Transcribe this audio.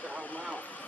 Wow.